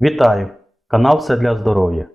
Вітаю! Канал Все для здоров'я.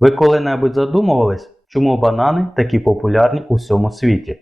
Ви коли-небудь задумувались, чому банани такі популярні у всьому світі?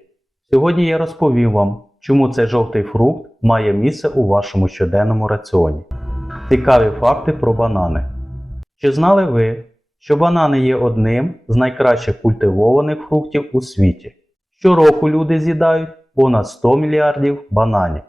Сьогодні я розповім вам, чому цей жовтий фрукт має місце у вашому щоденному раціоні. Цікаві факти про банани. Чи знали ви, що банани є одним з найкращих культивованих фруктів у світі? Щороку люди з'їдають понад 100 мільярдів бананів.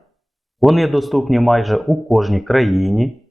Вони доступні майже у кожній країні,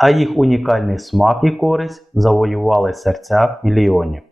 а їх унікальний смак і користь завоювали серця мільйонів.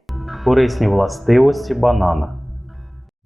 Корисні властивості банана.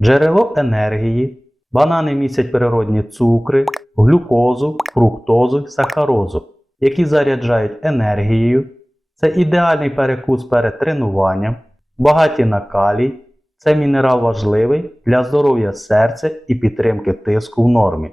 Джерело енергії. Банани містять природні цукри, глюкозу, фруктозу сахарозу, які заряджають енергією. Це ідеальний перекус перед тренуванням, багаті на калій. Це мінерал важливий для здоров'я серця і підтримки тиску в нормі.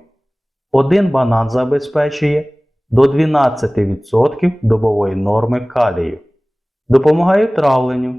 Один банан забезпечує до 12% добової норми калію. Допомагає травленню.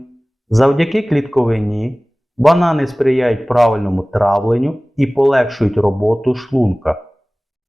Завдяки клітковині банани сприяють правильному травленню і полегшують роботу шлунка.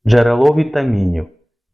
Джерело вітамінів,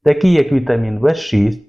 такі як вітамін В6,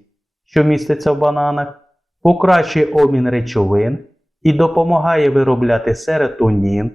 що міститься в бананах, покращує обмін речовин і допомагає виробляти серотонін,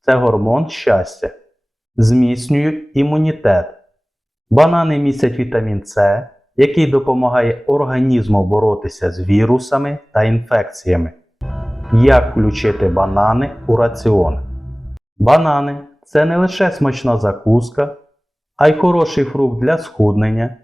це гормон щастя, зміцнюють імунітет. Банани містять вітамін С, який допомагає організму боротися з вірусами та інфекціями. Як включити банани у раціон? Банани це не лише смачна закуска, а й хороший фрукт для схуднення,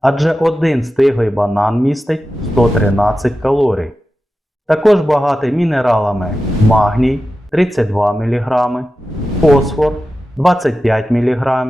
адже один стиглий банан містить 113 калорій. Також багатий мінералами магній 32 мг, фосфор 25 мг,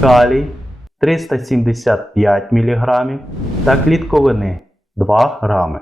калій 375 мг та клітковини 2 г,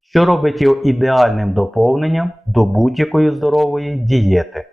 що робить його ідеальним доповненням до будь-якої здорової дієти.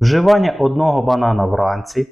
Вживання одного банана вранці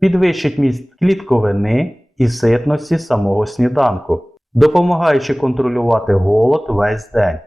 підвищить міст клітковини і ситності самого сніданку, допомагаючи контролювати голод весь день.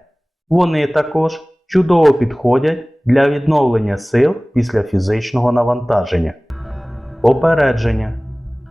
Вони також чудово підходять для відновлення сил після фізичного навантаження. Попередження.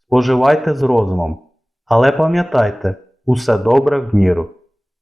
Споживайте з розумом. Але пам'ятайте, усе добре в міру.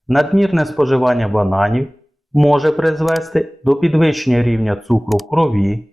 Надмірне споживання бананів може призвести до підвищення рівня цукру в крові,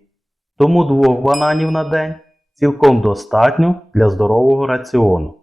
тому двох бананів на день цілком достатньо для здорового раціону.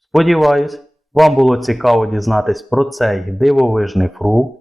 Сподіваюсь, вам було цікаво дізнатись про цей дивовижний фрукт.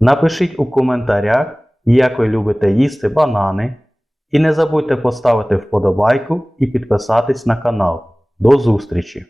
Напишіть у коментарях, як ви любите їсти банани. І не забудьте поставити вподобайку і підписатись на канал. До зустрічі!